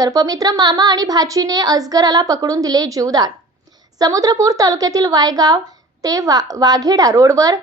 सर्पमित्र मामा आणि भाचीने अजगराला पकडून दिले जीवदान. समुद्रपूर तालुक्यातील वायगाव ते वा वाघेडा रोडवर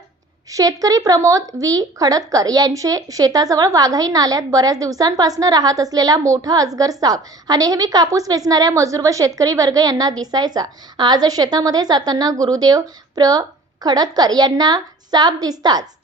शेतकरी प्रमोद व्ही. खडतकर यांचे शेताजवळ वाघाई नाल्यात बऱ्याच दिवसांपासून राहत असलेला मोठा अजगर साप हा नेहमी कापूस वेचणाऱ्या मजूर व शेतकरी वर्ग यांना दिसायचा. आज शेतामध्ये जाताना गुरुदेव प्र. खडतकर यांना साप दिसताच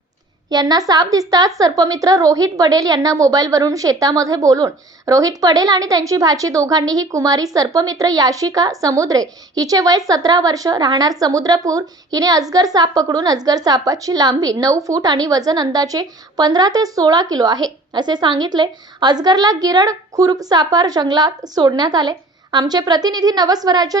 यांना साप दिसताच सर्पमित्र रोहित पडेल यांना मोबाईलवरून शेतामध्ये बोलून रोहित पडेल आणि त्यांची भाची दोघांनीही कुमारी सर्पमित्र याशिका समुद्रे हिचे वय सतरा वर्ष राहणार समुद्रपूर हिने अजगर साप पकडून अजगर सापाची लांबी नऊ फूट आणि वजन अंदाजे पंधरा ते सोळा किलो आहे असे सांगितले. अजगरला गिरड खुर्प सापार जंगलात सोडण्यात आले. आमचे प्रतिनिधी नवस्वराज्य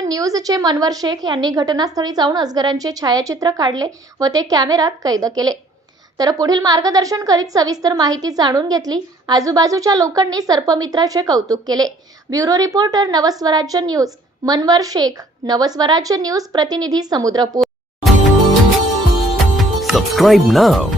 न्यूजचे मनवर शेख यांनी घटनास्थळी जाऊन अजगरांचे छायाचित्र काढले व ते कॅमेरात कैद केले. तर पुढील मार्गदर्शन करीत सविस्तर माहिती जाणून घेतली. आजूबाजूच्या लोकांनी सर्पमित्राचे कौतुक केले. Bureau reporter Navswarajya news. Manvar Shaikh Navswarajya news प्रतिनिधी Samudrapur. Subscribe now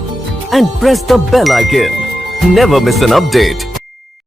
and press the bell icon never miss an update